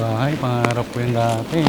bahay, pangarap ko yung dati.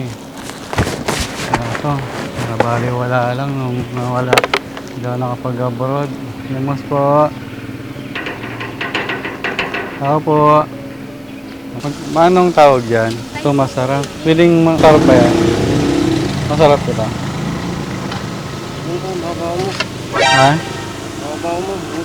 Kaso, nabali wala lang nung nawala. Hindi ako nakapag-abroad. Limos po. Ako po. Manong tawag yan? Ito masarap. Piling masarap ba yan? Masarap ito. Mo. Ha? Babaw mo.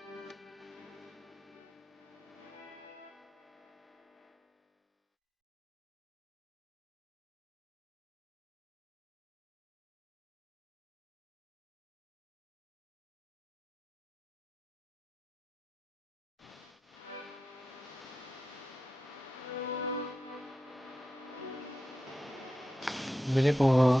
Bili po.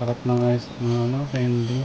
Sarap ng ice ano, candy.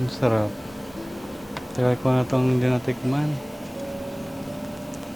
Ang sarap. Tagal ko na itong hindi natikman.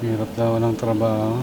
Hirap daw ng trabaho.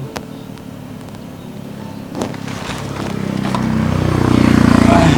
Ay,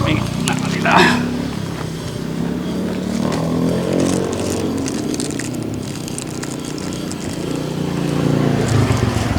may na kanila.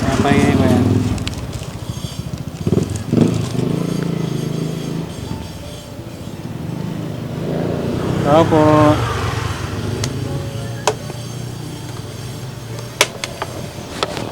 Napahingin ko yan. Po.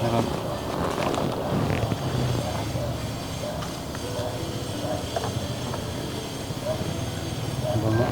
Sarap. Bango.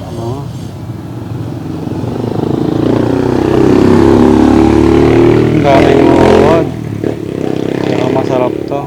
Bango. Ang daming uod. Pero masarap to.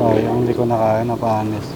Oh, yung ko nakain, napanis.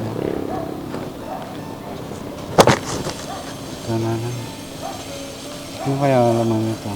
Ito na lang. Ano kaya laman nito?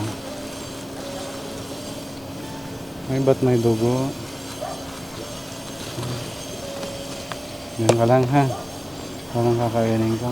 May ba't may dugo? Yan ka lang ha. Walang kakainin ka.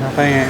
Nakaya.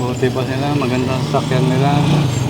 Buti pa sila, magandang sakyan nila.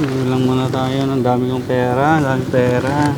Uwi lang muna tayo. Ang dami kong pera. Ang daming pera.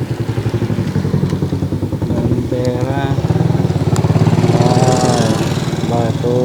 Ang daming pera. Wow. Bato.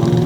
Ang,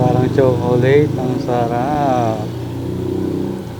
parang chocolate. Ang sarap.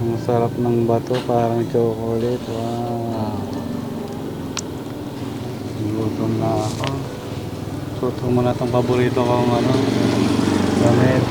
Ang sarap ng bato. Parang chocolate. Wow. Gutom na ako. Suot ko muna itong paborito kong ano. Damit.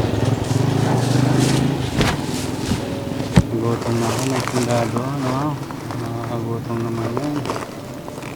Gutom na ako. May sundado. Ano? Nakakagutom naman yan.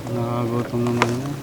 Nakakagutom naman yan.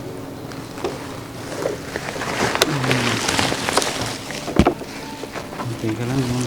Hmm. Teka lang. Yung,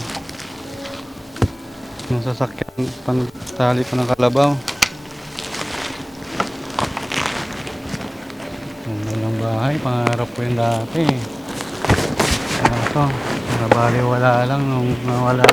yung sasakyan, pantali pa ng kalabaw. Ganda ng bahay, pangarap ko yung dati. Kaso, nabali wala lang nung nawala.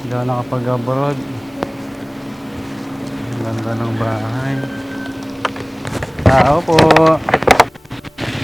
Hindi ako nakapag-abroad. Ganda ng bahay. Tao po.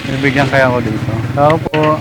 Bibigyan kaya ako dito. Tao po.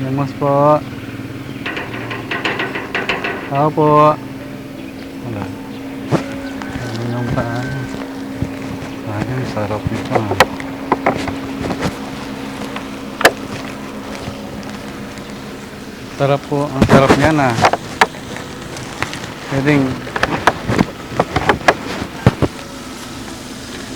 Limos po. Tao po. Wala. Ano yung bahay? Ayun, sarap nito ah. Sarap po. Ang sarap niya na. Pwedeng...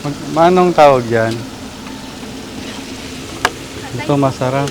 Mag, manong tawag yan? Ito masarap.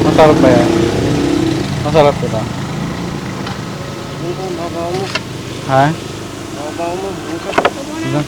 Masarap ba yan? Masarap ito. Mo. Ha? Diba?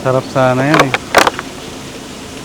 Sarap sana yan eh.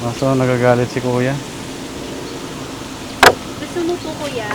Kaso nagagalit si kuya. Gusto mo po kuya?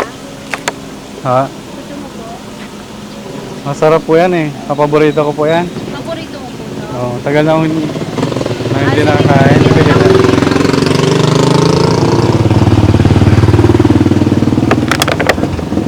Ha? Masarap po yan eh. Kapaborito ko po yan. Paborito mo po to? Oh, tagal na akong na hindi nakakain. na.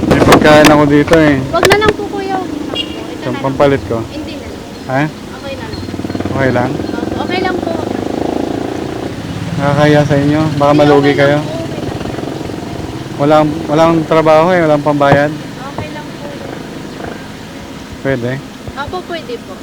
May pagkain ako dito eh. Huwag na lang po kuya. Ito Yung na lang. pampalit ko. Hindi na lang. Ha? Okay na lang. Okay lang? Okay lang po. Nakakaya sa inyo. Baka Hindi, malugi okay kayo. po, Okay lang. Walang, walang trabaho eh. Walang pambayad. Pwede. Opo, pwede po.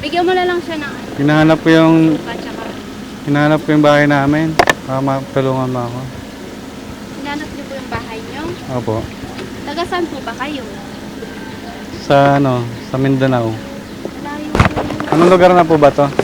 Bigyan mo na lang siya ng ano, Hinahanap ko yung, suka tsaka. hinahanap ko yung bahay namin. Baka matulungan mo ako. Hinanap niyo po yung bahay niyo. Opo. Taga saan po ba kayo? Sa ano, sa Mindanao. Malayo po. Anong lugar na po ba to? Wala,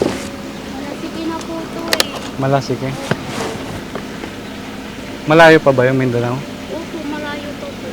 sige na po to eh. Malasik eh. Malayo pa ba yung Mindanao? Opo, malayo to po.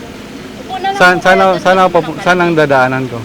Upo na lang Saan, po saan, kayo, saan, ako, papu- saan ang dadaanan ko?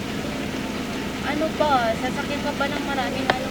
Ano ba? Sasakyan ka ba ng maraming ano?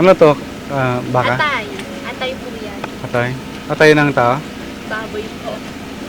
Ano to? Ah, baka? Atay. Atay po yan. Atay? Atay ng tao? Baboy po.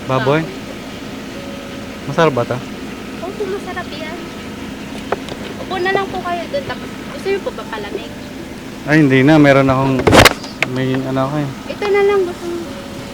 Baboy? Masarap ba to? Opo, masarap yan. Upo na lang po kayo doon. Tapos, gusto niyo po ba palamig? Ay, hindi na. Meron akong... May ano ako eh. Ito na lang. Gusto mo.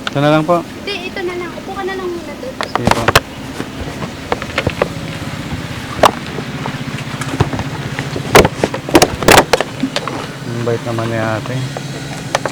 Ito na lang po. Hindi, ito na lang. Upo ka na lang muna doon. Sige po. Bait naman ni ate.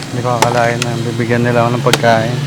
Hindi ko akalain na bibigyan nila ako ng pagkain.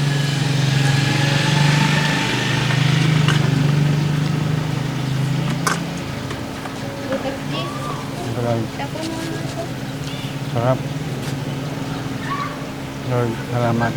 Sarap. Lord, salamat.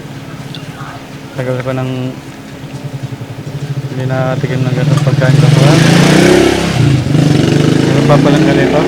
Tagal ko nang hindi nakatikim ng ganitong pagkain ko. Meron pa palang ganito.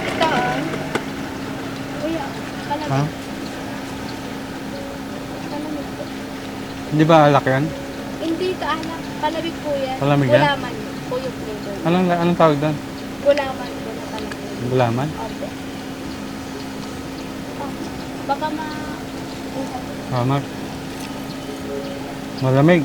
Ito ah. Kuya, palamig. Ha? Palamig po. Hindi ba alak yan? Hindi ka anak. Palamig po yan. Palamig yan? Gulaman. Yung flavor. Anong, anong tawag doon? Gulaman na. Gulaman? Opo. Oh, baka ma... Tama. Malamig.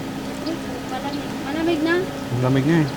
Malamig. Malamig na. Malamig nga eh.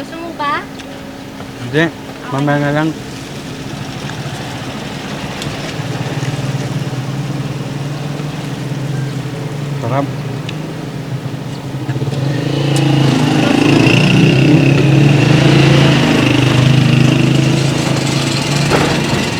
Gusto mo ba? Hindi. Mamaya na lang. Sarap.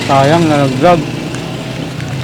Sayang na nag-vlog.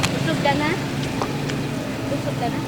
Busog ka na? Busog ka na?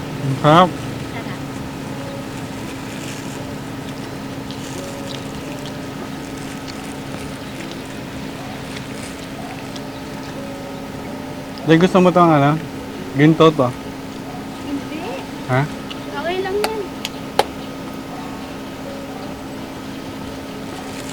Sarap. Sarap. Di gusto mo itong ano? Ginto to. Ha? Okay lang yan.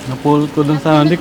Napulot ko dun sa... Hindi,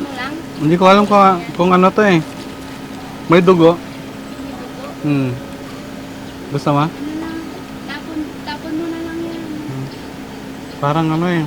hindi ko alam kung, kung ano to eh. May dugo. Hmm. Gusto mo? Ano lang. Tapon, tapon mo na lang yan. Parang ano eh.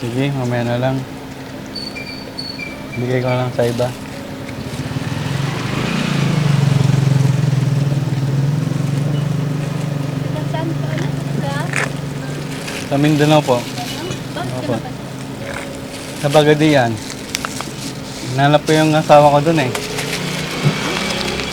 Sige, mamaya na lang. Bigay ko lang sa iba. Taga saan ka? Ano? Taga? Sa Mindanao po. Opo. Sa Bagadian. Nanap ko yung asawa ko dun eh.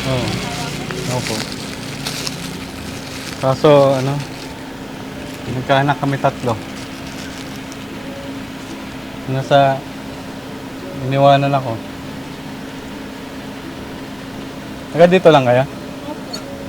Oo. Opo. Kaso ano, nagkaanak kami tatlo. Nasa iniwanan ako. Taga dito lang kaya?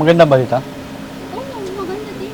Maganda ba dito?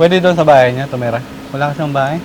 Pwede doon sa bahay niya, tumira. Wala kasi ang bahay.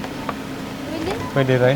Pwede na. Pwede rin.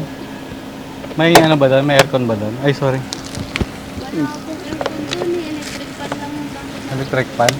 May ano ba doon? May aircon ba doon? Ay, sorry. Wala akong aircon doon eh. Electric fan lang yung gamit. Electric fan.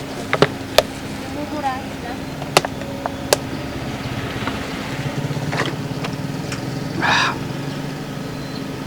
Namumurahin lang.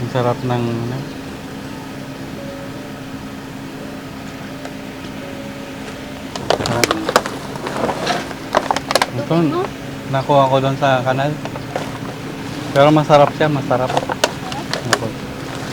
Ang sarap ng... ano. Ito, mo? nakuha ko doon sa kanal. Pero masarap siya, masarap. Ako.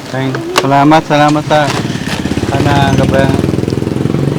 Thank, salamat, salamat sa sana gaba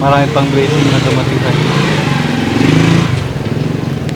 marami pang blessing na dumating sa inyo.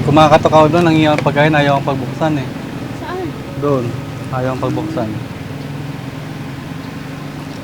Kumakatok ako doon, ang iyong pagkain, ayaw akong pagbuksan eh. Saan? Doon, ayaw akong pagbuksan.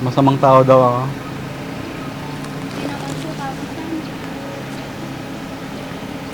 Masamang tao daw ako. Hindi naman siya kamutan.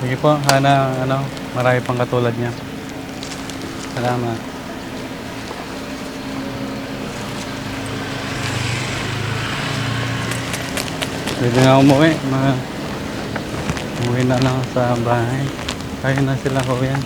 Sige po, sana ano, marami pang katulad niya. Salamat. Pwede na umuwi. Mga, umuwi na lang sa bahay. Kaya na sila kuya.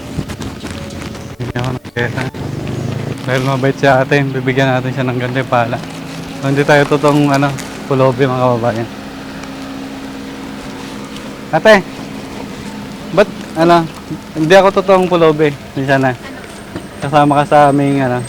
Hindi ako ng pera. Dahil mabait si ate, bibigyan natin siya ng ganda pala. Hindi tayo totoong ano, pulobi mga kababayan. Ate, ano, hindi ako totoong pulobi. Minsan na. Kasama ka sa aming ano,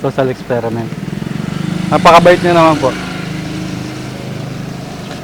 social experiment. Napakabait niyo naman po.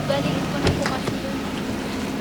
Galing ko na po kasi yun.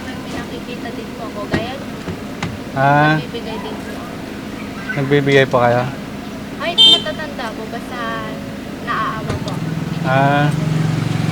May pinakikita din po ako. Gaya, Ah, bibigay din po. nagbibigay po kayo? Ay, matatanda po. Basta naaawa po. Ah,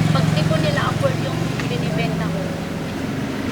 Pag di po nila afford yung binibenta ko,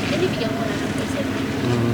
binibigyan ko na ng isip. mm.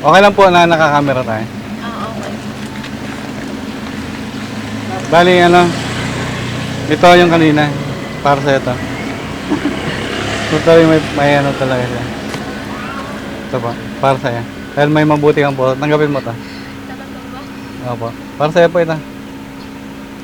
Okay lang po na nakakamera tayo. Ah, okay. Bali, ano, ito yung kanina. Para sa ito. Ito yung may, may ano talaga siya. Ito po, para sa'yo. Dahil may mabuti kang po, tanggapin mo to. Talaga ba? Opo. Para sa'yo po ito.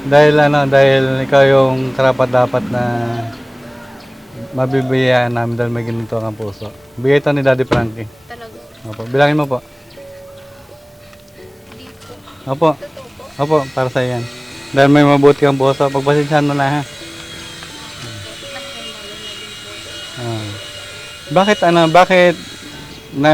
Dahil ano, dahil ikaw yung karapat dapat na mabibigyan namin dahil may ganito kang puso. Bigay ito ni Daddy Frankie. Opo. Bilangin mo po. Opo. Opo, para sa yan. Dahil may mabuti kang puso, pagpasensyahan mo na ha. Ah. Bakit ano, bakit na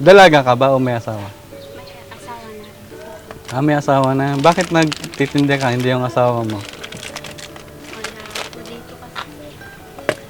dalaga ka ba o may asawa? May asawa na. Ah, may asawa na. Bakit nagtitinda ka, hindi yung asawa mo? Wala po dito kasi.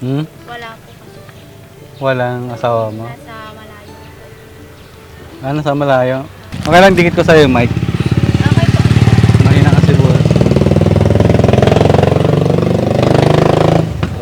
Hmm? Wala po kasi. Walang asawa mo? Nasa. Ano sa malayo? Okay lang, dikit ko sa'yo, Mike. Okay po. Mahina kasi buwan.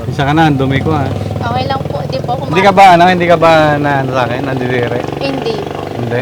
Isa ka na, ang dumi ko ha. Okay lang po. Di po ako Hindi ka ba, ano, hindi ka ba na ano sa akin, nandidire? Hindi po. Hindi.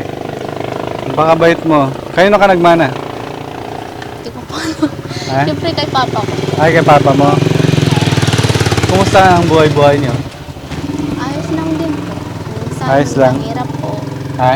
Ang pakabait mo. Kayo na ka nagmana? Hindi ko po. Ha? Siyempre kay papa ko. Ay, kay papa mo. Kumusta ang buhay-buhay niyo? Ayos lang din po. Minsan Ayos lang. mahirap po. Ha?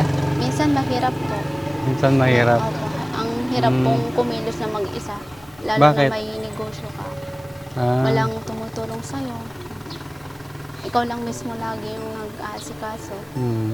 Minsan mahirap. Opo. Ang hirap Mm. pong kumilos na mag-isa. Lalo Bakit? na may negosyo ka. Ah, Walang tumutulong sa'yo. Ikaw lang mismo lagi yung nag-aasikaso. hmm.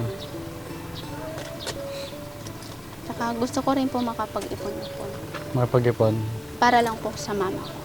Tsaka gusto ko rin po makapag-ipon-ipon. Mapag-ipon. Para lang po sa mama ko.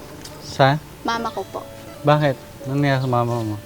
Sa? Mama ko po. Bakit? Ano nangyari sa mama mo?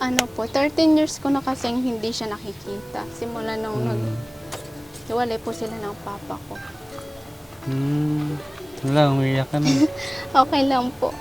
Ano po, 13 years ko na kasing hindi siya nakikita. Simula nung nag Hiwalay po sila ng papa ko. Hmm. Wala, umiyak ka na. Okay lang po.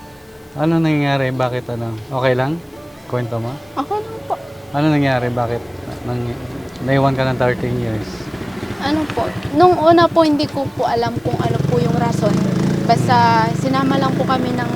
Ano nangyari? Bakit ano? Okay lang? Kwento mo? Okay lang po. Ano nangyari? Bakit? Nang, naiwan ka ng 13 years? Ano po, nung una po hindi ko po alam kung ano po yung rason. Basta sinama lang po kami ng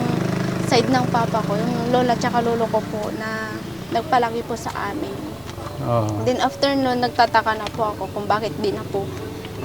side ng papa ko, yung lola tsaka lolo ko po na nagpalaki po sa amin. Oo. Then after nun, nagtataka na po ako kung bakit di na po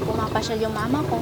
pumapasyal yung mama ko.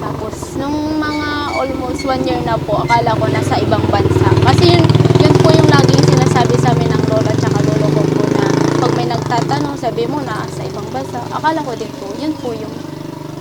Tapos, nung mga almost one year na po, akala ko nasa ibang bansa. Kasi yun, yun po yung laging sinasabi sa amin ng lola tsaka lolo ko po na pag may nagtatanong, sabi mo na sa ibang bansa. Akala ko din po, yun po yung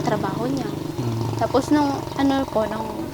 trabaho niya. Hmm. Tapos nung ano po, nung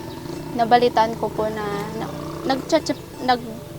nabalitaan ko po na, na nag-chat, nag-chat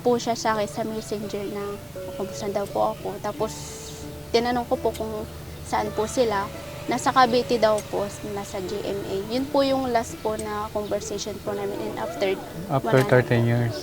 po siya sa akin sa messenger na kumusta daw po ako. Tapos tinanong ko po kung saan po sila. Nasa Cavite daw po, nasa GMA. Yun po yung last po na conversation po namin and after, After wala na 13 po. years.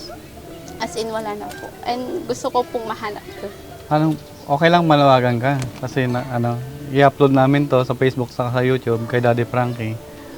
As in, wala na po. And gusto ko pong mahanap ko. Anong, okay lang malawagan ka. Kasi na, ano, i-upload namin to sa Facebook sa sa YouTube kay Daddy Frankie.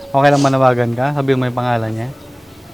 Okay lang manawagan ka, sabihin mo yung pangalan niya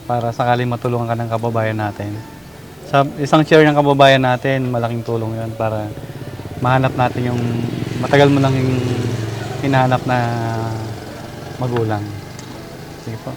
para sakaling matulungan ka ng kababayan natin. Sa isang share ng kababayan natin, malaking tulong 'yon para mahanap natin yung matagal mo nang hinahanap na magulang. Sige po.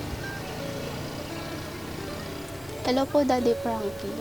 Hello po, Daddy Frankie.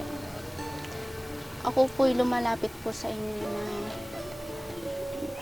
Ako po'y lumalapit po sa inyo na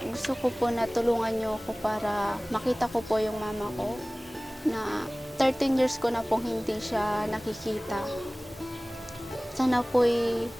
gusto ko po na tulungan niyo ako para makita ko po yung mama ko na 13 years ko na pong hindi siya nakikita. Sana po'y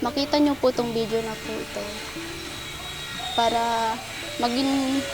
makita niyo po tong video na po ito para maging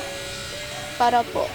para po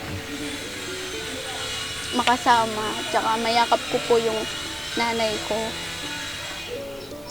makasama tsaka mayakap ko po yung nanay ko.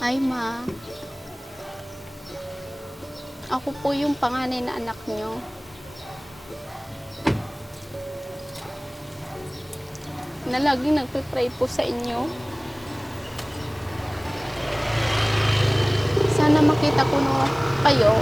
Ay ma, ako po yung panganay na anak nyo. Na laging nagpipray po sa inyo. Sana makita ko na kayo.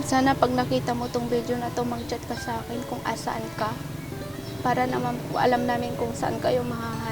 Sana pag nakita mo tong video na to, mag-chat ka sa akin kung asaan ka. Para naman alam namin kung saan kayo mahahanap.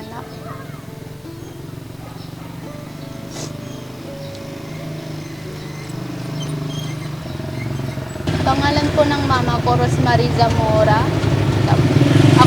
Pangalan po ng mama ko, Rosemary Zamora.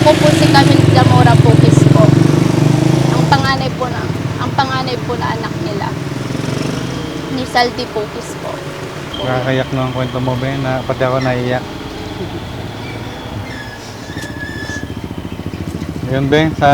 Ako po si Camille Zamora po. Ang panganay po na, ang panganay po na anak nila. Ni Salty Pukis po. Nakakayak no ang kwento mo, Ben, na pati ako naiyak. Yun, Ben, sa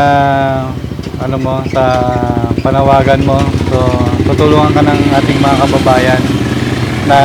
ano mo, sa panawagan mo, so tutulungan ka ng ating mga kababayan na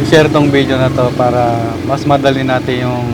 i-share tong video na to para mas madali natin yung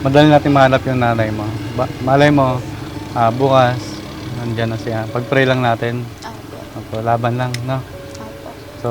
madali natin mahanap yung nanay mo. Ba- malay mo, ah, bukas, nandyan na siya. Pag-pray lang natin. Opo. Opo, laban lang, no? Opo. So,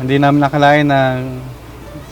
hindi namin nakalain na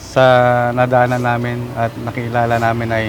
sa nadaanan namin at nakilala namin ay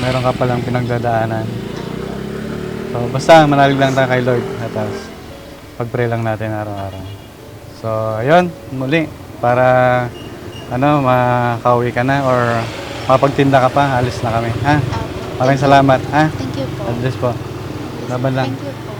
meron ka palang pinagdadaanan. So, basta manalig lang tayo kay Lord at tapos pag-pray lang natin araw-araw. So, ayun, muli, para ano, makauwi ka na or mapagtinda ka pa, alis na kami. Ha? Maraming salamat. Ha? Thank you po. God bless po. Laban lang. Thank you po.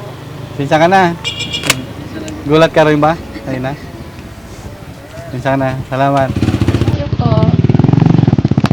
Pinsa ka na. Gulat ka rin ba? Ayun na. Pinsa ka na. Salamat. Thank you po.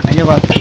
Thank you po.